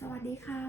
สวัสดีค่ะ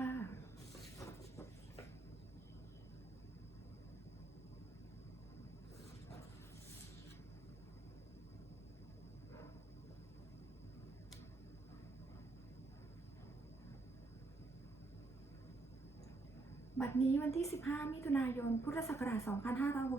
บัดนี้วันที่ 15 มิถุนายน พุทธศักราช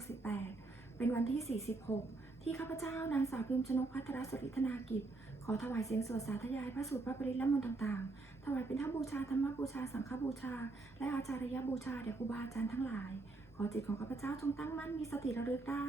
2568 เป็นวันที่ 46 ที่ข้าพเจ้านางสาวพิมพ์ชนกพัทรสุริธนากิจ ขอถวายเสียงสวดสาธยายพระสูตรพระปริตรและมนต์ต่างๆ ถวายเป็นธรรมบูชาธรรมบูชาสังฆบูชา และอาจารยบูชาแด่ครูบาอาจารย์ทั้งหลาย ขอจิตของข้าพเจ้าจงตั้งมั่นมีสติระลึกได้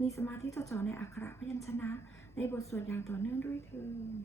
มีสมาธิจดจ่อในอักขระพยัญชนะ ในบทสวดอย่างต่อเนื่องด้วยเถิด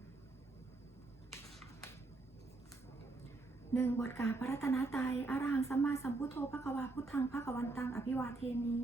หนึ่งบทกาพระรัตนตรัยอรหังสัมมาสัมพุทโธพระกวาพุทธังพระกวันตังอภิวาเทมิ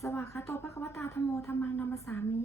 สวากขาโตพระกวตาธรรมโมธรรมังนัมสามิ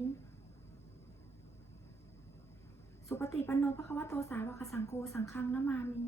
สุปฏิปันโนพระควโตสาวกสังโฆสังฆังนามามิ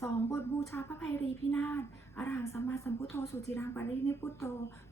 สองบทบูชาพระภัยรีพินาศอรหังสัมมาสัมพุทโธสุจิรังปรินิพุตโต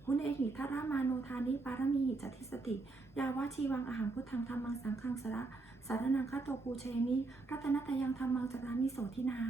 พุเนหิทารามาโนทานิปารมีหิจติสติ ยาวาชีวังอาหารพุทธังธรรมังสังฆังสระสารนังคาโตปูเชมิ รัตนตยังธรรมังจักรามิโสทินา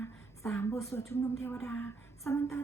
สามบทสวดชุมนุมเทวดา สมันตา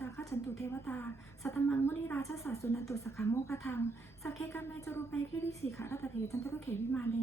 ตาข้าฉันตุเทวตา สัตตมังมุนิราชสัสสุนันตุสขาโมคทังสักเคกัมเมจรูปเปคิริสีขารัตเถจันทรุเขวิมาเน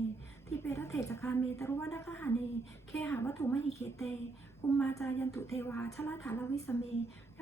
ทีเปรเถจคาเมตรุวัดคหาเน เคหาวัตถุมหิเคเตภูมมาจายันตุเทวาชลาฐาลวิสเมย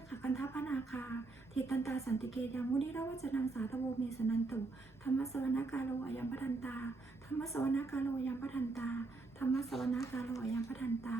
ขากันทัพนาคาทิตันตาสันติเกยังมุนิราวัจนังสาตโวเมสนันตุธรรมสวนากาโลอยัมปทันตาธรรมสวนากาโลอยัมปทันตาธรรมสวนากาโลอยัมปทันตา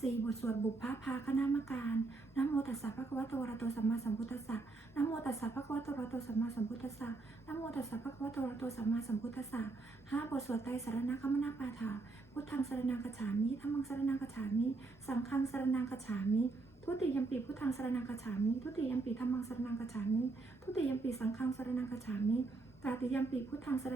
สี่บทสวดบุพพาภาคณามการนโมตัสสะภะคะวะโตอะระโตสัมมาสัมพุทธัสสะนโมตัสสะภะคะวะโตอะระโตสัมมาสัมพุทธัสสะนโมตัสสะภะคะวะโตอะระโตสัมมาสัมพุทธัสสะห้าบทสวดไตรสรณคมนาปาฐาพุทธังสรณังกัจฉามิธัมมังสรณังกัจฉามิ สังฆังสรณังกัจฉามิทุติยมปีพุทธังสรณังกัจฉามิทุติยมปีธัมมังสรณังกัจฉามิทุติยมปีสังฆังสรณังกัจฉามิตาติยมปีพุทธังสร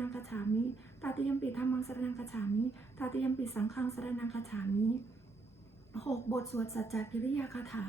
ณังกัจฉามิตาติยมปีธัมมังสรณังกัจฉามิตาติยมปีสังฆังสรณังกัจฉามิ หกบทสวดสัจจกิริยาคาถา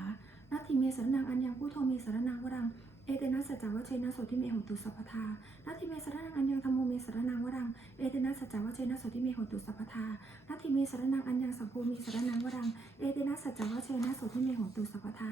นาทิเมสรนังอัญญังพุทโธเมสรนังวรัง เอเตนะสัจจวัชเชนะโสทิเมโหตุสัพพทานาทิเมสรนังอัญญังธรรมโมเมสรนังวรัง เอเตนะสัจจวัชเชนะโสทิเมโหตุสัพพทานาทิเมสรนังอัญญังสังโฆเมสรนังวรัง เอเตนะสัจจวัชเชนะโสทิเมโหตุสัพพทา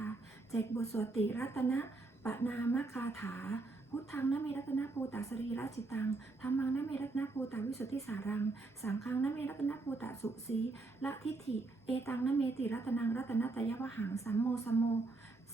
เจกบทสวดติรัตนะปนามคาถาพุทธังนเมรัตนะปูตาสรีระจิตังธรรมังนเมรัตนะปูตาวิสุทธิสารัง สังฆังนเมรัตนะปูตา สีละทิฏฐิ เอตังนเมติรัตนังรัตนตยวหังสัมโมสัมโม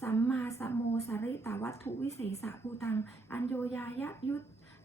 สัมมาสัมโมสาริตาวัตถุวิเศษภูตัง อัญโยยายะยุต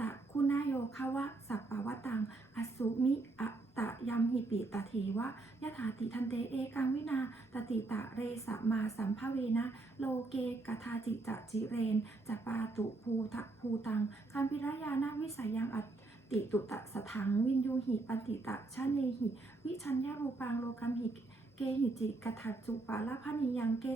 ตะคุณาโยคาวะสัปปวตัง อสุมิอะตะยัมหิปิตะเถวะยะถาติทันเตเอกังวินาตติตะเรสมาสัมภเวนะ โลเกกทาจิจะจิเรนจะปาตุภูทะภูตังคัมพิรยานาวิสัยยังอัต ติตุตะสถังวินยูหิปันติตะชะเนหิ วิชัญญารูปังโลกัมหิเกหิจิกทัจจุปาลพนิยังเก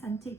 สันจิ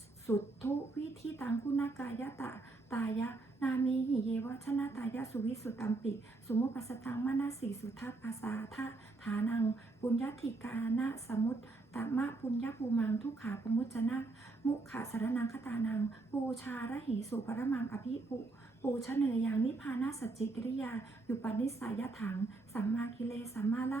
สุทธุวิธีตังคุณากายะตะตายะ นามีหิเยวชนะตายะสุวิสุตัมปิ สุมุปัสตังมนาสีสุทัสภาษาทะฐานัง ปุญญติกานะสมุตตมะปุญญภูมังทุกขาปมุจจนะ มุขสารนังคตานัง ปูชาระหิสุปรมังอภิปุ ปูชะเนยยังนิพพานาสัจจิกิริยา อยู่ปนิสายถัง สัมมากิเลสัมมาละ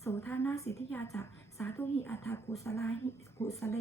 โสธานาสิทธิยาจักสาธุหิอัฏฐกุสลาหิกุสเล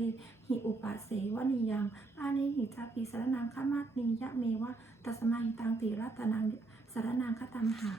หิอุปเสวนียังอานิหิจาปิสารนังขมาตนิยะเมวะตัสมาหิตังติรัตนังสารนังคตัมหา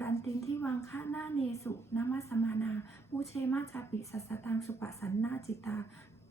รันตินที่วังคะหน้าเนสุนามาสมานาปูเชมาจาปิสัสตังสุปสันนาจิตา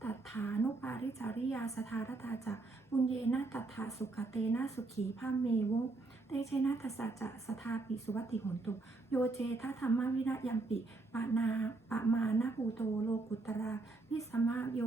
ตัฐานุปาริจาริยาสทารตาจะปุญเยนะตัฐาสุขเตนะสุขีพาเมวุเตเชนะทัสสะจะสทาปิสุวัติโหนตุ โยเจทธรรมวิระยัมปิปะนาปะมานาภูโตโลกุตราวิสมาโย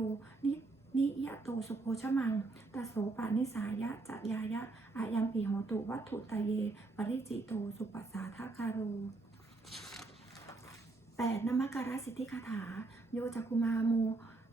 นินิยะโตสุโพชมังตโสปานิสายะจะยายะอายัมปิโหตุวัตถุตะเย ปริจิโตสุปัสสาทาคาโร 8. นมัการสิทธิคาถา โยจักุมาโม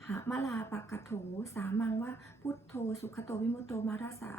หามลาปักกัตโถ สามังว่าพุทโธสุขโตวิมุตโตมาราสา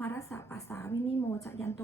มาราสาปัสสาวินิโมจะยันโต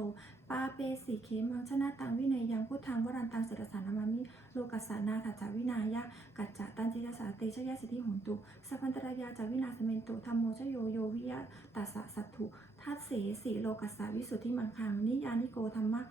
ปาเปสีเคมังชนะตังวินัยยังพุทธังวรันตังเสรสานามามิโลกัสานาถัจจาวินายะกัจจะตันจิยสาเตชยสิทธิหุนตุสัพพันตรายาจาวินาสเมนตุธรรมโมชโยโยวิยะตัสสะสัตถุทัสเสสีโลกัสสาวิสุทธิมังคังนิยานิโกธรรมะ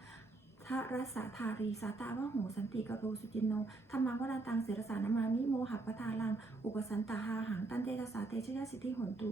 ทะรัสสะธารีสาตาวะโหสันติกโรสุจินโนธรรมังวรันตังเสรสานามามิโมหัปทาลัง อุปสันตาหาหังตันเตตสาเตชยสิทธิหนตุ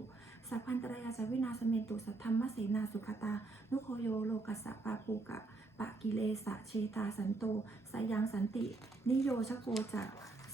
สัพพันตรายาจาวินาสเมตุสัทธรรมเสนาสุขตา นุโคโยโลกัสสะปาปูกะปะกิเลสะเชตาสันโตสายังสันติ นิโยชโกจะ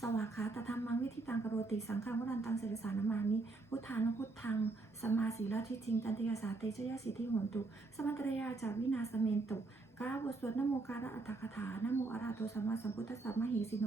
สวากขาตธรรมังวิธิตังกโรติสังฆังวรันตังเสรสานามามิพุทธานุพุทธังสมาสีลทิจิงตันติยาสาเตชยสิทธิหนตุ สมันตรายาจาวินาสเมนตุ ก้าวบทสวดนโมการะอัตถคถานโมอระหะโตสัมมาสัมพุทธัสสะมหิสิโน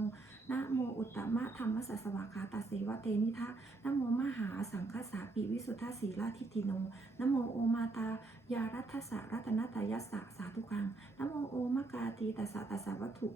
นโมอุตตมะธรรมสัสวาคาตาเสวะเตนิทะนโมมหาสังฆสาปิวิสุทธาสีลาทิติโนนโมโอมาตายารัตสะรัตนตายัสสะสาธุกังนโมโอมกาตีตัสสะตัสสะวัตถุ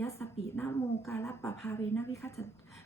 ยัสสปินโมกาลปะภาเวนะวิคัจ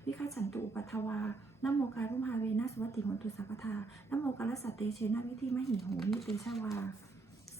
วิคัจฉันตุอุปัทวานโมการุมหาเวนะสวัติหนตุสัพพทานโมกาลสัตเตเชนะวิธิมหิโหมิเตชวา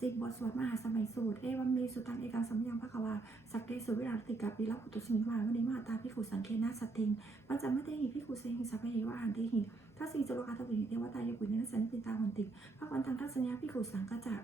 สิบบทสวดมหาสมัยสูตร เอวัมมีสุตังเอกังสมยังพระขวาสักเกสุวิราติกาปิละขุตุสมิวาวันนี้มหาตาพิขุสังเคนะสัตติงปัญจมเตหิพิขุเสหิสัพเพหิวะหันเตหิทัสสิจโลกาตวิหิเทวตายปุญญนัสสนิปิตาหันติพระวันตังทัศนียพิขุสังกจัก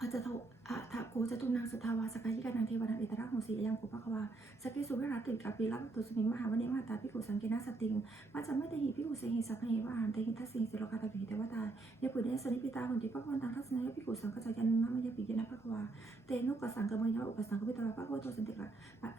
อาจจะโทอะทะโกจะตุนังสุทาวาสกายิกานังเทวนังเอตระหูสียังปุพะควาสกเกสุวิราติกาปิละขุตุสมิมหาวันมหาตาพิขุสังเคนะสัตติงปัญจมเตหิพิขุเสหิสัพเพหิวะหันเตหิทัสสิจโลกาตวิหิเทวตายปุญญนัสนิปิตาหันติพระวันตังทัศนียพิขุสังกจักยันนัมยปิยนะพระควาเตนุกสังกมยะอุปสังกวิตวะปะโกโตสันติกะ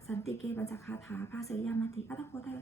สันติเกปัญจคาถาภาเสยามาติอัตโคตา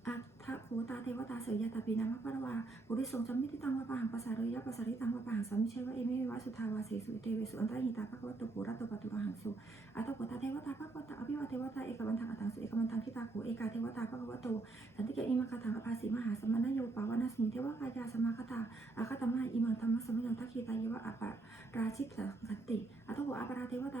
อัตถโคตาเทวตาเสยยาตาปีนามะปะระวาบุริสงจำมิติตังวะปะหังปัสสาเรยะปัสสาริตังวะปะหังสัมมิเชวะเอเมวิวะสุทาวาเสสุเตเวสุอันตรหิตาภะวะโตปุระโตปะตุระหังสุอัตถโคตาเทวตาภะวะตตาอภิวะเทวตาเอกวันทังอัตถังสุเอกวันทังคิตาโขเอกาเทวตาภะคะวะโตสันติเกอิมังคาถังอภาสีมหาสมณโยปาวนัสมิเทวกายาสมาคตาอาคตมะอิมังธรรมสมยังทัคคีตาเยวะอปะราชิตสันติอัตถโหอาปาราเทวตา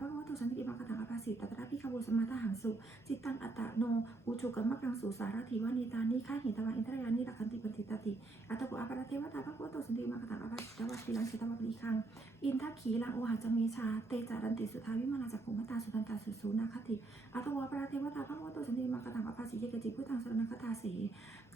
พระวัตถุสันติเกอิมังคถังอภาสิตตตระพิคาวุสมาทหังสุจิตตังอัตตโนอุจุกัมมะกังสุสารถิวานิตานิข้าหิตวังอินทรยานิรักขันติปฏิตติอัตถโหอาปาราเทวตาพระวัตถุสันติมังคตังอภัสิตวัตถิลังเชตวัปริคัง อินทักขีลังโอหะจเมชา เตจารันติสุทาวิมานาจักขุมตาสุตันตาสุสูนาคติอัตถโหอาปาราเทวตาพระวัตถุสันติมังคตังอภัสิเยกจิพุทธังสรณคตาเส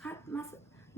คัตมัส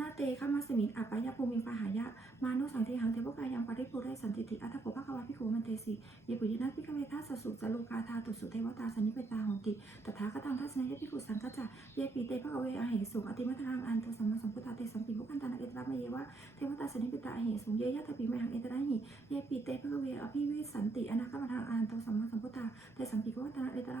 นาเตขมัสมิงอัปปยภูมิปหายะ มานุสังเทหังเทวกายังปริปุเรสันติติอัตถโกภควาภิกขุมันเตสีเยปุยินาพิกเวทัสสุจลูกาธาตุสุเทวตาสันนิเปตาหงติตถาคตังทัศนยพิกุสังกัจจะเยปีเตภะเวอเหสุงอติมัทรังอันโตสัมมาสัมพุทธาเตสัมปิภุกันตานะเอตระมเยวะเทวตาสันนิเปตาเหสุงเยยะตปิมหังเอตระหิเยปีเตภะเวอภิเวสันติอนาคตทางอันโตสัมมาสัมพุทธาเตสัมปิภุกันตานะเอตระ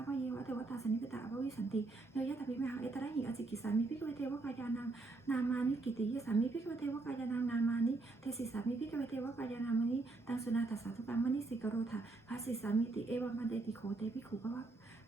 มเยวะเทวตาสันนิเปตาอภวิสันติเยยะตปิมหังเอตระหิอจิกิสามิพิกเวเทวกายานังนามานิกิติยสามิพิกเวเทวกายานางนามานิเทศิสามิพิกเวเทวกายานามานิตังสุนาตัสสาธุกัมมนิสิกโรธาภาสิสามิติเอวมันเดติโคเตพิขุภวะ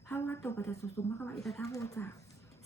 ภาวะโตปัจจสุสุมภควะอิตถาโวจา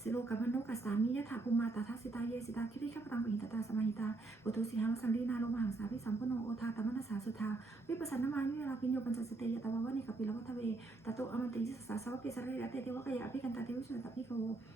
สิโลกัมมนุกัสสามิยะถาภูมาตาทัสิตาเยสิตาคิริขปตังปหิตตาสมาหิตาปุตุสิหังสังลีนาโลมหังสาพิสัมพุโนโอทาตมนัสสาสุทาวิปัสสนามานิเวลาพิญโยปัญจสเตยตาววะนิกปิลวัตเวตโตอมันติสสาสาวะเกสระเตเทวะกายะอภิกันตาเทวิสุตตพิโก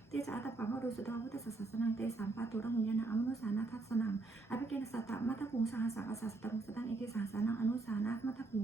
เตจาอัตปังวะรุสุทาพุทธสัสสนังเตสามปาตุระหุยนะอมนุสานาทัสนังอภิเกณสัตตมัตถุงสหสังอาสาสตรุงสตังเอกสาสนังอนุสานามัตถุง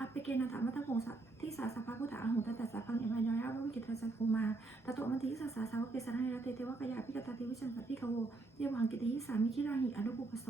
อภิเกณธรรมะตะโงสัที่สาสะพะพุทธะอหุตัสสะพังเอมัญญายาวะวิกิตรสัคุมาตโตมันติสัสสะสาวะเกสรายะเตเทวะกายะพิกตาติวิชันสัพพิกโวเยวังกิติหิสามิคิราหิอนุปุปโส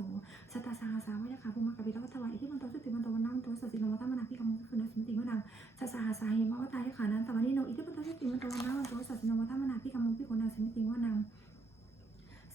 สตาสหสาวะยะขาภูมะกบิลวัตวะอิทิมันโตสุติมันโตวันนัมโตสัสสิโนมัตมนาพิกมุคือนัสมติมนังสัสสหสาหิมะวะตายะขานันตวันนิโนอิทิมันโตสุติมันโตวันนัมโตสัสสิโนมัตมนาพิกมุพิโกนัสมติมนัง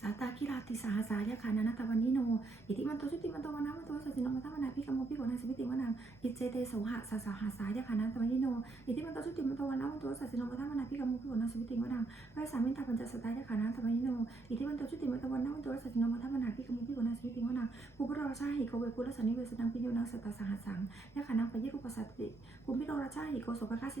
สาตาคิราติสาสายะขานานาตวันนิโนอิติมันโตชุติมันโตวันนามันโตสัสสินมัตตมนาพิกมพิโกนัสมิติมะนังอิเจเตโสหะสาสาหาสายะขานันตวันนิโนอิติมันโตชุติมันโตวันนามันโตสัสสินมัตตมนาพิกมพิโกนัสมิติมะนังเวสามินตาปัญจสตายะขานันตวันนิโนอิติมันโตชุติมันโตวันนามันโตสัสสินมัตตมนาพิกมพิโกนัสมิติมะนังภูปโรราชาหิโกเวกุลสันนิเวสนังปิโยนังสตาสหัสสังยะขานังปยิรูปสัตติภูมิโรราชาหิโกโสภคาสิ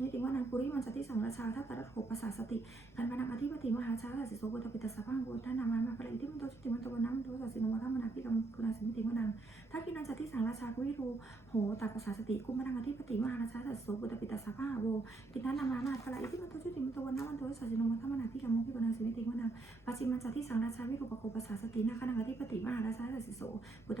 มิติมะนังปุริมันจติสังราชาทัตตะระโขปัสสาสติกันพนังอธิปติมหาชาติสิโสปุตปิตสะพังโกทานนามามาปะอิทิมันโตชุติมันโตวันนามันโตสัสิโนมัตตมนาพิกมุพิโกนัสมิติมะนังถ้ากินันจัตติสังราชากุวิรูโหตัดภาษาสติกุมมังอธิปติมหาราชาสัสโสปุตตปิตาสาภาโวกินันนามานาภละอิทิมันโตชุติมันโตวันนามันโตสัสิโนมัตตมนาพิกรมุพิโกนัสมิติมะนังปัจจิมันจัตติสังราชาวิรูปโกภาษาสตินาคนังอธิปติมหาราชาสัสโสปุตต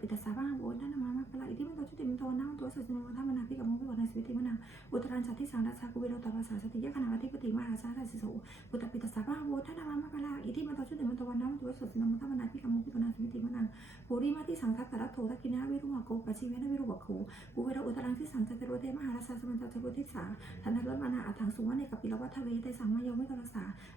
ปิตาสาภาโวท่านนามานาภละอิทิมันโตชุติมันโตวันนามันโตสัสิโนมัตตมนาพิกรมุพิโกนัสมิติมะนังอุตรันจัตติสังราชากุวิรูตัดภาษาสติยะขณะอธิปติมหาราชาสัสโสปุตตปิตาสาภาโวท่านนามานาภละอิทิมันโตชุติมันโตวันนามันโตสัสสิโนมัตตมนาพิกมุพิโกนัสมิติมะนัง ภูริมาที่สังทัตตระโททักินะวิรุหะโกปัจฉิเวนะวิรุหะโขภูเวระอุตรังที่สังจัตตโรเตมหาราชาสมันตะเทวทิสาทันทรมานานาอัฏฐังสุวรรณเนกปิลวัฏเวเตสังมายวิกรสา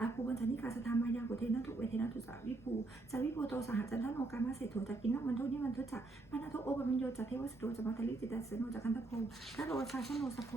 อาภูบัญชนิกาสธามายาปุเทนะทุเวเทนะทุสาวิภูสาวิภูโตสหจันทโนกามาเศรษโถจักกินนกมันทุนิมันทุจักปนาทุโอปมิญโยจักเทวสโตจักมัทลิจิตาเสโนจักคันทโพนัโรชาชโนสโพ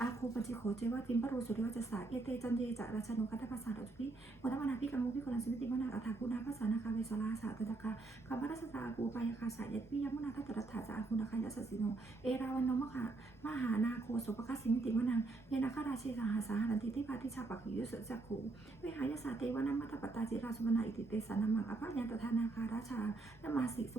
อาคูปัญจิโขเจวะติมปรูสุริวจัสสาเอเตจันเยจัราชโนคัตภาษาดจุพิมุตมนาพิกามุพิกรันสมิติมนาอัฏฐาคุณาภาษานาคาเวสลาสาตตะกาคัมภรัสตากูปายคาสายติยมุนาทัตตรัตถาจาอาคุณคายสสิโน เอราวันโนมะขามหานาโคสุปคัสสิมิติมนัง เยนาคาราชีสหาสาหันติทิพาทิชาปักขิยุสจักขูวิหายสาเตวนามัตตปตาจิราสุวรรณอิติเตสานามังอภยันตทานาคาราชานมาสิสุ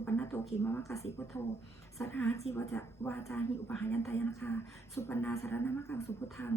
ปนโตขีมวกาสิพุทโธ สัทหาจีวจะวาจาหิอุปหายันตายนาคา สุปนาสารนามกังสุพุทัง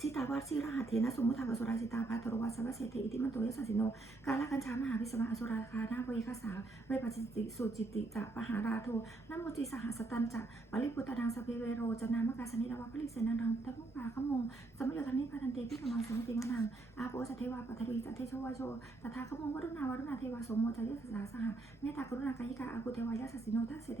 ชิตาวาชีรหัสเทนะสมมุทังอสุราจิตาภาตรวัสสวเสเทอิติมันโตยสัสสิโน กาลกัญชามหาพิสมาอสุราคานาเวคาสาเวปัจจิติสุจิติจะปหาราโทนโมจิสหสตันจะปริปุตตังสเพเวโรจนามกาสนิรวะผลิเสนันทังทัพมุปาขโมงสมโยทันนิพันเตพิกมังสมติมนังอาโปสเทวาปัทวีจะเทโชวาโชตถาขโมงวรุณาวรุณาเทวาสมโมจยสสาสหเมตตากรุณากายิกาอากุเทวายาสสิโนทัสเสเท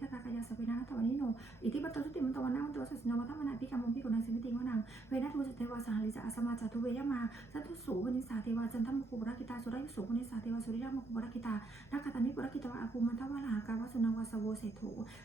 ตตากายาสเปนาตวานิโนอิทิปัตตสุติมันตวนามันตวสัสิโนวัฒมนาพิกามงพิกุนังสมิติมนังเวนัทูสเทวาสังหลิจะอสมาจตุเวยมาสัตุสูวนิสาเทวาจันทมกุบรักิตาสุรยุสุวนิสาเทวาสุริยมกุบรักิตานักขัตานิปุรกิตวะอาภูมันทวาลากาวสุนังวาสโวเศโถ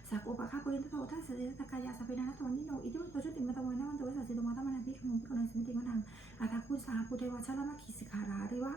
สักโอปะคาปุรินทโตทัสเสตตากายาสเปนาตวันนิโนอิทิวัตชุติมัตวันนามันตวสัสสิโนมัตมันาภิขมุภิกนังสมิติมนังอาทาคุณสาปุเทวะชลมะขีสิขาราริวะ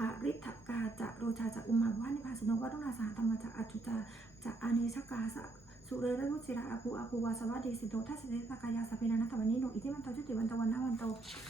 อริทกาจะโรชาจะอุมาวันิพาสโนวัตุนาสาธรรมจะอจุจาจะอเนชกาสะ สุเรรรุจิระอาภูอาภูวาสวัสดิสิโตทัสเสตตากายาสเปนาตวันนิโนอิทิมันโตชุติวันตวันนาวันโต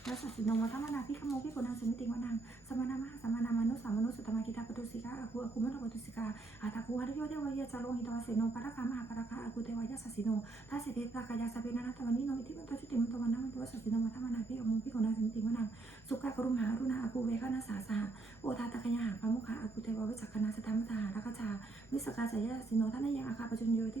ทัสสิโนมัตมนาภิกขมุภิกขุนังสมิติมนังสมณามหาสมณามานุสามานุสุตมะกิตาปตุสิกาอาคูอาคูมัตตปตุสิกาอาตาคูหะริโยเทวายะจาโลหิตวะเสโนปะระคามหาปะระคาอาคูเทวายะสัสสิโนทัสเตตากายาสเปนานาตวันนิโนอิทิมันโตชุติมันตวันนามันโตสัสสิโนมัทมนาภิกขมุภิกขุนังสมิติมนังสุขะกรุมหารุณาอาคูเวคานาสาสหโอทาตะกยาหาพระมุขะอาคูเทววิจักขณาสตามตาหารักชาวิสกาจายะสิโนท่านยังอาคาปจุญโยทิ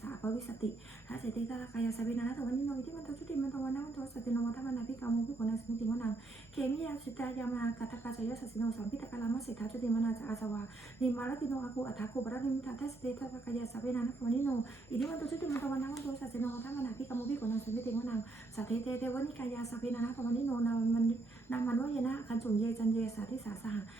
สาปวิสติทัสสิเตตากายาสเปนานาตวันนิโนอิทิมันตชุติมันตวันนามันตสัสสิโนมัทมนาภิกขมุภิโกนัสมิติมนังเคมิยาสิตายามากาตกาจายสัสสิโนสัมพิตกาลามะเสถาจุติมนาจาอาสวานิมาลติโนอาคูอัฏฐาคูบรันิมิตาเทสเตตะกายาสเปนานะวนิโนอิทิวันตุจุติมันตวันนังวันตสัสสิโนทัทมมนาภิกขมุภิโกนัสมิติวนังสัตเทเตเทวนิกายาสเปนานะวนิโนนามันนามันวเยนะคันจุงเยจันเยสาธิสาสห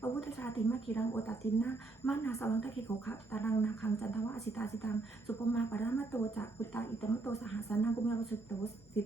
ปวุตชาติมัคคิรังโอตตินนะมานาสวังตะเคโขขะตารังนาคังจันทวะอสิตาสิตังสุปมาปรามมโตจะอุตตาอิตมะโตสหสันนังกุมยาวสุตโตสิ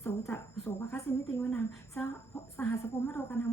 โสจะโสวะคัสสิมิติวนังสหสหสพมโรกันั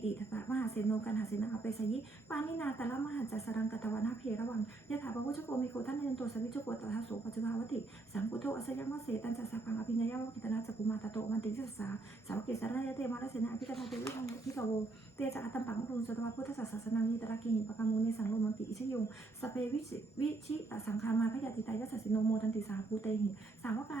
เปวิชิวิชิสังคามาพยาติตายสัสสิโนโมทันติสาภูเตหิสาวกา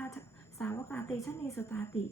สาวกาเตชะเนสตาติ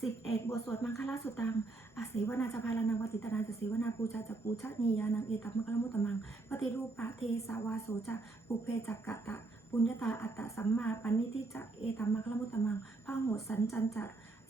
สิบเอกบทสวดมังคลาสุตังอาเสวนาจพาลานังวติตนาจะเสวนาปูชาจปูชะนียานังเอตัมมะกลมุตตมังปฏิรูปะเทสาวาโสจะปุเพจักกะตะ ปุญญาตาอัตตะสัมมาปันนิทิจะเอตัมมะกลมุตตมังพระโหดสันจันจะ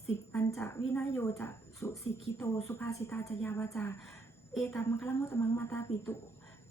สิบปัญจะวินโยจะสุสิกิโต สุภาสิตาจยาวาจา เอตัมมะกลมุตตมังมาตาปิตุ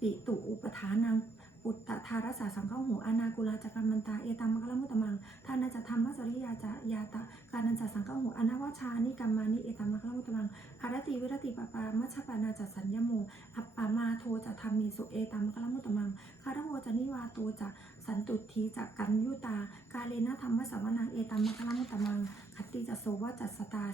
ปิตุอุปทานังปุตตะทารสาสังเข้าหูอนากุลาจักรมันตา เอตัมมะกลมุตตมังทานาจะธรรมสริยาจะยาตะการันจะสังเข้าหูอนาวชานิกรรมานิเอตัมมะกลมุตตมังอารติวิรติปปามัชปานาจะสัญญโมอัปปามาโทจะธรรมีสุเอตัมมะกลมุตตมังคารโมจะนิวาโตจะสันตุทีจะกันยุตา กาเลนะธรรมสวนังเอตัมมะคลัมุตตมังขติจะโสวะจัสสตา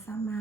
สัมมา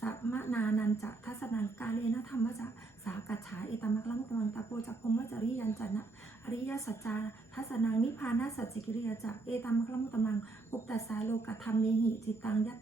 สัมมนานันจะทัศนังกาเลนะธรรมจะสากัจฉาเอตัมมะคลังตตมันตะโปจะพมวจริยันจันะอริยสัจจาทัศนังนิพพานาสัจจิกิริยาจะเอตัมมะคลังตมังอุปตัสสาโลกธรรมเมหิจิตังยัต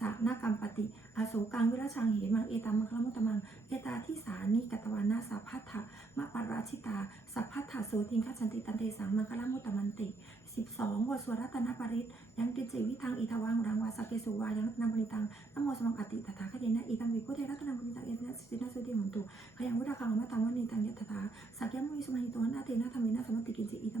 สานากรรมปติอโศกังวิรชังเหมังเอตัมมะคลมุตตมัง เอตาทิสานิกตวานาสาพัทธะมะปาราชิตา สัพพัทธาโสติงคัจฉันติตันเตสังมังคลมุตตมันติสิบสองวสวรัตนปริตยังกินจิวิทังอิทวังรังวาสเกสุวายังรัตนังปริตังนโมสมังอติตถาคตินะอิตังวิพุทเทรัตนังปริตังเอตนะสินะสุติหุนตุขยังวุฒคังมะตังวันิตังยัตถาสักยมุยสมัยตัวนาเตนะธรรมินะสมติกินจิอิตั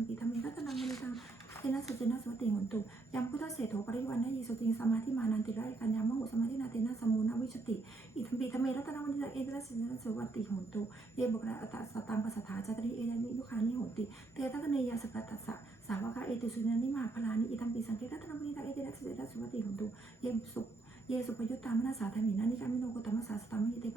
มปิธรรมิรัตนังปริตัง เทนะสุเจนะสุติโหนตุยัมพุทธเศถโถปริวันนะยีสุติงสมาธิมานันติไรกันยามมหุสมาธินาเตนะสมุนาวิชติ อิทัมปีธรรมเมรัตนวันติเอตระสินะสวัตติโหนตุเยบุกระอัตสตังปัสสถาจตริเอนานิยุคานิโหนติเตตะกเนยาสกัตตสะสาวกะเอติสุนันิมาพลานิอิทัมปีสังเกตรัตนวันติเอตระสินะสวัตติโหนตุเยสุ เยสุปยุตตามนาสาธมินานิกามิโนโกตามัสาสตามิเตป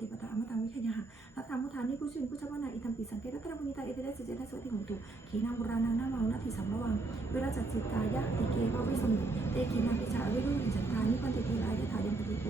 ฏิปตาอมตังวิขยหะรัตตามุทานิผู้ชื่นผู้เจ้านาอิทัมปีสังเกตรัตนวันติเอเตระสินะสุวัติหนตุขีนางบุรานังนาเมังนาทิสัมภวัง เวลาจัดจิตกายะติเกวะวิสมุเตขีนาปิชาวิรุหิจันทานิปันติเทรายะถาเดมปฏิโป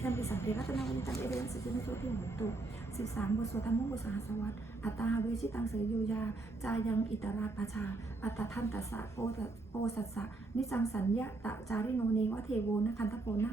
ท่านไปสังเกตรัตนวันตังเอเดนสิจินโสติหนตุสิบสามบทสวดธรรมบุษาสวัสดิ์อัตตาเวชิตังเสยโยยาจายังอิตราปชา อัตทันตัสสะโปตโปสัสสะนิจังสัญญะตะจาริโนเนวะเทโวนะคันทโพนะ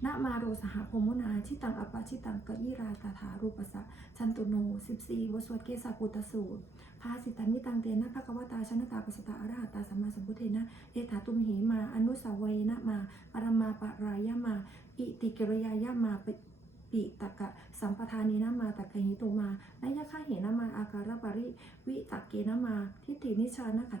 นะมาโรสหโพมุนา ชิตังอปปะชิตังกะยิราตถารูปสะชันตุโนสิบสี่บทสวดเกสาปุตสูตรภาสิตันิตังเตนะภะควตาชนะตาปัสตาอรหัตตาสัมมาสัมพุทเทนะเอถาตุมเหมา อนุสาวเวนะมา ปรมาปรายะมา อิติกิริยายะมาปิตกะสัมปทานีนามาตะกะหิตุมานายคาเหนามาอาการปริวิตกเกนามา ทิฏฐินิชานะขัต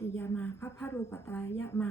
ติยามาพัพพรูปตายะมา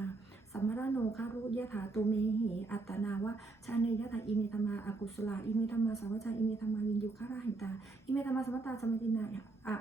สัมมรโนคารุยะถาตุเมหิอัตนาวะชาเนยะถาอิเมธรรมาอากุศลาอิเมธรรมาสัมวชาอิเมธรรมาวินยุคาราหิตาอิเมธรรมาสมตตาสมตินาอะ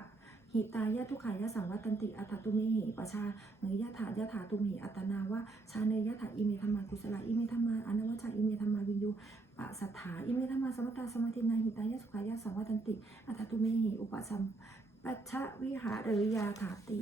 หิตายะทุขายะสังวัตันติอัตตตุเมหิปชาเนยะถายะถาตุเมหิอัตนาวะชาเนยะถาอิเมธรรมากุศลาอิเมธรรมาอนวชาอิเมธรรมาวินยุปะสัทธาอิเมธรรมาสมตตาสมาธินาหิตายะสุขายะสังวัตันติอัตตุเมหิอุปสัมปัชวิหาเรยาถาติ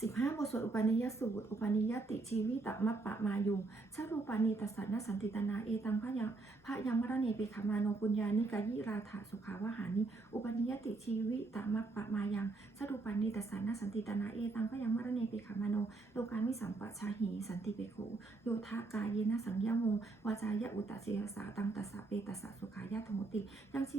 สิบห้าบทสวดอุปาณิยสูตร อุปาณิยติชีวิตมัปปะมายุงชารูปานีตัสสะนสันติตนาเอตังพระยังพะยมรเนเปขมาโนปุญญานิกายิราถาสุขาวหานิอุปาณิยติชีวิตมัปปะมายังชารูปานีตัสสะนสันติตนาเอตังพระยมรเนเปขมาโนโลกามิสัมปะชาหิสันติเปโขโยธากายเยนะสังยะโมวาจายะอุตตะเสสาตังตัสสะเปตัสสะสุขายะธโมติยังชี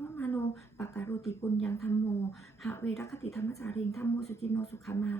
วมาโนปะการุติปุญญังธรรมโมหะเวรคติธรรมจาริงธรรมโมสุจิโนสุขามา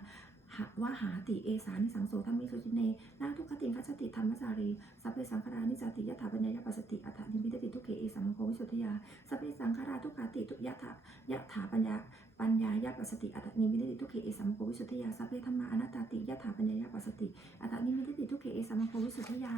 วะหาติเอสานิสังโสธรรมิสุจินเนนาทุกขติคัจติธรรมจารีสัพเพสังขารานิจติยถาปัญญายปัสสติอัฏฐานิมิตติทุกเขเอสัมโควิสุทธิยาสัพเพสังขาราทุกขาติทุยถายถาปัญญาปัญญายปัสสติอัฏฐานิมิตติทุกเขเอสัมโควิสุทธิยาสัพเพธรรมาอนัตตาติยถาปัญญายปัสสติอัฏฐานิมิตติทุกเขเอสัมโควิสุทธิยา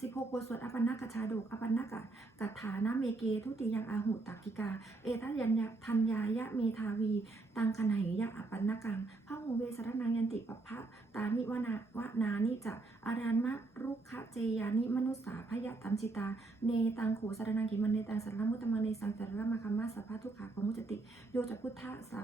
สิบหกบทสวดอปันนกชาดกอปันนกกัฏฐานาเมเกทุติยังอาหุตักกิกา เอตัยัญญะทัญญายะเมทาวี ตังคันไหยะอปันนกังพระหูเวสรนัง ติปะพะตานิวนา วนานิจะอารันมะรุขะเจยานิมนุสสาพยะตัมจิตา เนตังโขสรนังกิมันเนตังสัรมุตมังเนสังสารมาคัมมาสัพพทุกขาปมุจติ โยจะพุทธะสะ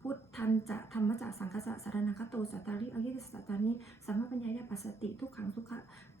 พุทธันจะธรรมจะสังคสะสารนังคโตสัตตาริอริยสัตตานิสัมมาปัญญายะปัสสติ ทุกขังทุกขะ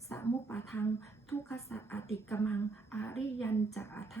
สมุปปาทัง ทุกขสะอติกมังอาริยันจะอัท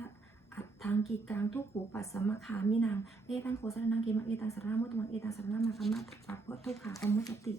ทางกิกังทุกขูปัสสมะขามินังเอตังโคสรนังเกมังเอตังสารนามุตตมังเอตังสารนามาคัมมะปัปพะทุกขาปมุจติ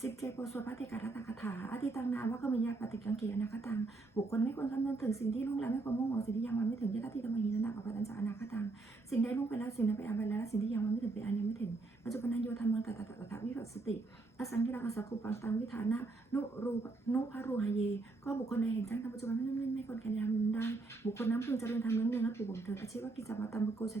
สิบเจโปสวดพระเตการตาคาถาอติตังนามว่าก็มียาปฏิกังเกอนาคตัง บุคคลไม่ควรคำนึงถึงสิ่งที่ล่วงแล้วไม่ควรมุ่งหวังสิ่งที่ยังมาไม่ถึงยะตติธรรมหินานาปปัตตัญจะอนาคตังสิ่งใดล่วงไปแล้วสิ่งนั้นไปอันไปแล้วสิ่งที่ยังมาไม่ถึงเป็นอันยังไม่ถึงปัจจุบันนโยธรรมังตถาตถาวิปัสสติ อสังกิรังอสักุปังตังวิธานะนุรูนุพารูหายเย ก็บุคคลใดเห็นแจ้งธรรมปัจจุบันไม่ไม่ไม่ควรแก่ทำได้ บุคคลนั้นพึงเจริญธรรมนั้นเนืองและปลูกบ่มเถิดอาชีวะกิจจมาตัมโกชั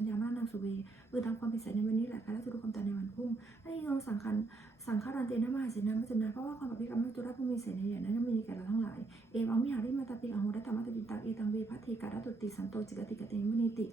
ญญามานางสุเวเพื่อทำความเป็นเสในวันนี้แหละค่ะและจะรู้ความตายในวันพรุ่งให้โยสังขันสังขารันเตนะมหาเสนามัจจนาเพราะว่าความปฏิกรรมไม่ตุระผู้มีเสนาใหญ่นั้นมีแก่เราทั้งหลายเอวังมิหาริมาตาปิอังโหรัตตมัตติตังเอตังเวพัทธิการัตตุติสันโตจิกติกเตมุนิติ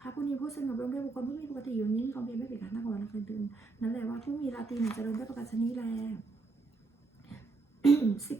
พระผู้นี้ผู้สงบร่มด้วยบุคคลผู้มีปกติอยู่นี้ความเพียรไม่เปลี่ยนการตั้งวันคืนเดืนนั่นแหละว่าผู้มีราตรีหนึ่งเริญด้วยประกาศชนีแลสิบ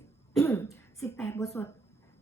สิบแปดบทสวด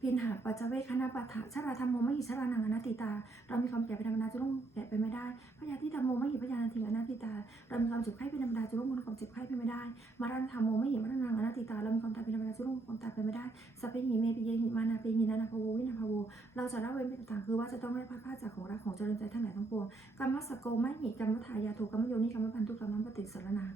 พินหาปัจจเวคณะปัฏฐะชราธรรมโมมหิชรานังอนัตติตา เรามีความแก่เป็นธรรมดาจะล่วงแก่ไปไม่ได้พยาธิธรรมโมมหิพยานาทิอนัตติตา เรามีความเจ็บไข้เป็นธรรมดาจะล่วงพ้นความเจ็บไข้ไปไม่ได้ มารณะธรรมโมมหิมรณังอนัตติตา เรามีความตายเป็นธรรมดาจะล่วงความตายไปไม่ได้สัพเพหิเมปิเยหิมานาเปหินานาภโววินาภโว เราจะละเว้นไปต่างคือว่าจะต้องได้พลาดพาจากของรักของเจริญใจทั้งหลายทั้งปวงกรรมสกโกไม่หิกรรมทายาโทกรรมโยนิกรรมพันธุกรรมปฏิสารนา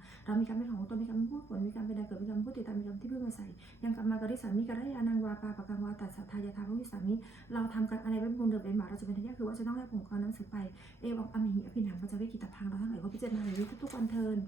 เรามีกรรมเป็นของตนมีกรรมเป็นผู้ผลมีกรรมเป็นใดเกิดมีกรรมผู้ติดตามมีกรรมที่เพึ่งอาศัยยังกรรมมากริสามีกริยานังวาปาปะกังวาตัสสัทธายาทาภวิสามิเราทำกันอะไรเป็นบุญเดิมเป็นบาปเราจะเป็นทายาคือว่าจะต้องได้ผลของหนังสือไปเอวังอมิหิอภินังปัจจเวกิตพังเราทั้งหลายก็พิจารณาอยู่ทุกๆวันเทิน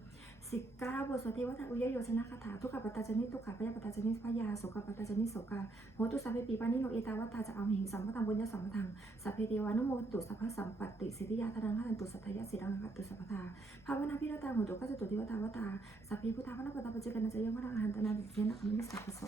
สิบเก้าบทสวดเทวทัตอุยโยชนะคาถาทุกขปัตตาจนิทุกขปยปัตตาจนิพยาสุขปัตตาจนิโสกาโหตุสัพเพปีปานิโนเอตาวัตตาจะเอาหิงสัมปตางบุญญาสัมปทังสัพเพเทวานุโมตุสัพพสัมปติสิทธิยาธนังขันตุสัทธยาสิรังขันตุสัพพทาภาวนาพิรตาหุตุกัจจตุทิวตาวตาสัพเพพุทธาพระนปตาปัจกันจยังพระหันตนาบิเจนะคมิสัพพโส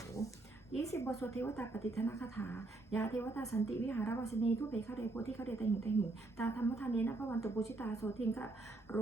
ยี่สิบบทสวดเทวตาปฏิทนาคาถา ยาเทวตาสันติวิหารวัสนีทุเปฆาเดโพธิฆาเดตหิงตหิงตาธรรมทานเนนะพวันตุปุชิตาโสทิงกะโร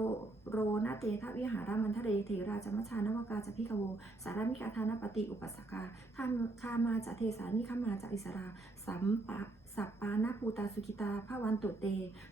โรนาเตทวิหารมันทะเรเทราจมัชชานวกาจพิกโว สารามิกาทานปฏิอุปสกาคามข้ามาจากเทสานิขามาจากอิสราสัมปะ สัปปานาภูตาสุกิตาภาวันตุเต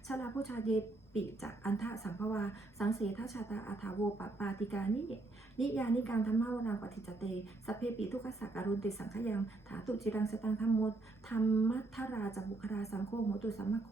ชลาผู้ชาเยปิจากอันทะสัมภวา สังเสทชาตาอาถาโวปปาติกานินิยานิการธรรมวรังปฏิจเตสพเพปิทุกขสักการุนติสังขยัง ถาตุจิรังสตังธรรมโมธรรมัทธราจากบุคราสังโฆโหตุสัมมโค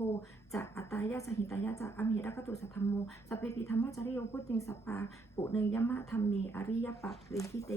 จากอัตตายาสหิตายาจากอมเหรักตุสัทธรรมโมสพเพปิธรรมจริโยพุทธิงสัปปาปุเนยมะธรรมเมอริยปัปริคิเต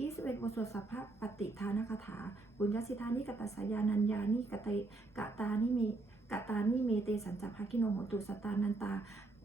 21บทสวดสัพพะปฏิทานคาถาบุญญสิทานิกตัสสายานัญญานิกตกตานิเมกตานิเมเตสัญจภาคิโนโหตุสตตานันตา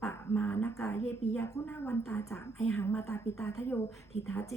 ปะมานกาเยปิยาคุณาวันตาจามไอหังมาตาปิตาทะโยทิทาเจ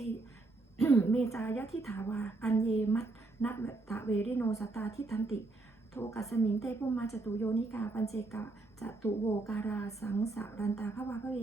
เมจายะทิถาวา อันเยมัตนัตตะเวริโนสตาทิทันติ โทกัสมิงเตปุมมาจตุโยนิกาปัญเจกะจตุโวการาสังสารันตาภวาพระเว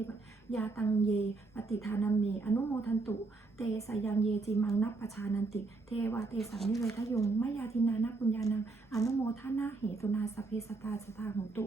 ยาตังเย ปฏิทานัมเม อนุโมทันตุ เตสยังเยจิมังนับประชานันติ เทวาเตสังนิเวทยุงมายาทินานาปุญญานังอนุโมทนาเหตุนาสเพสตาสตาหุตุ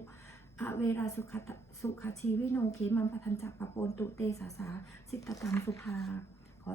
อเวราสุขสุขชีวิโนเขมังปทันจักปะโปนตุเตสาสาสิตตังสุภา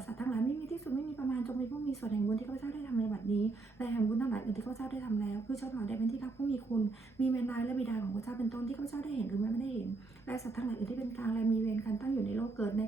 สัตว์ทั้งหลายไม่มีที่สุดไม่มีประมาณจงเป็นผู้มีส่วนแห่งบุญที่ข้าพเจ้าได้ทำในบัดนี้และแห่งบุญทั้งหลายอื่นที่ข้าพเจ้าได้ทำแล้วเพื่อชดหมายได้เป็นที่รักผู้มีคุณ มีเมนนายและบิดาของพระเจ้าเป็นต้นที่ข้าพเจ้าได้เห็นหรือไม่ได้เห็น และสัตว์ทั้งหลายอื่นที่เป็นกลางและมีเวรกันตั้งอยู่ในโลกเกิดใน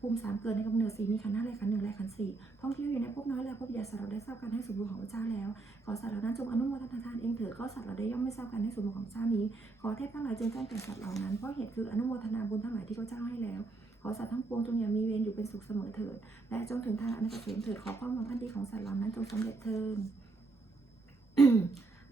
ภูมิสามเกิดในกำเนิดสี่มีขันธ์ห้าและขันธ์หนึ่งและขันธ์สี่ท่องเที่ยวอยู่ในภพน้อยและภพใหญ่สัตว์เราได้ทราบการให้สมบูรณ์ของพระเจ้าแล้ว ขอสัตว์เหล่านั้นจงอนุโมทนาทานเองเถิดก็สัตว์เราได้ย่อมไม่ทราบการให้สมบูรณ์ของพระเจ้านี้ ขอเทพทั้งหลายจงแจ้งแก่สัตว์เหล่านั้นเพราะเหตุคืออนุโมทนาบุญทั้งหลายที่พระเจ้าให้แล้ว ขอสัตว์ทั้งปวงจงอย่ามีเวรอยู่เป็นสุขเสมอเถิด และจงถึงทางอันเกษมเถิด ขอความหวังอันดีของสัตว์เหล่านั้นจงสำเร็จเถิด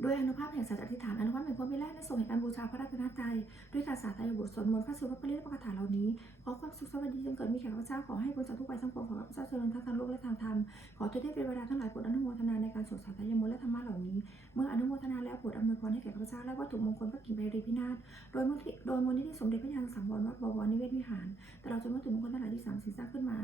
ด้วยอนุภาพแห่งสัจอธิษฐานอนุภาพแห่งความเป็นแรกและส่งแห่งการบูชาพระรัตนตรัยด้วยการสาธยายบทสวดมนต์พระสุภาพริตประกถาเหล่านี้ขอความสุขสวัสดีจงเกิดมีแก่ข้าพเจ้าขอให้บุญจากทุกไปทั้งปวงของข้าพเจ้าเจริญทั้งทางโลกและทางธรรมขอทุกเทพเวดาทั้งหลายโปรดอนุโมทนาในการสวดสาธยายมนต์และธรรมะเหล่านี้ เมื่ออนุโมทนาแล้วโปรดอำนวยพรให้แก่ข้าพเจ้าและวัตถุมงคลพระกิ่งไพรีพินาศโดยมูลที่โดยมูลนิธิสมเด็จพระยาณสังวรวัดบวรนิเวศวิหาร แต่เราจะวัตถุมงคลทั้งหลายที่สามสิ่งสร้างขึ้นมา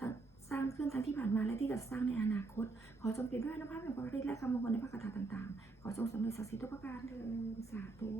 ทั้ง สร้างขึ้นทั้งที่ผ่านมาและที่จะสร้างในอนาคต ขอจงเปลี่ยนด้วยอนุภาพแห่งพระฤทธิ์และคำมงคลในพระคาถาต่างๆ ขอจงสำเร็จศักดิ์สิทธิ์ทุกประการเถิดสาธุ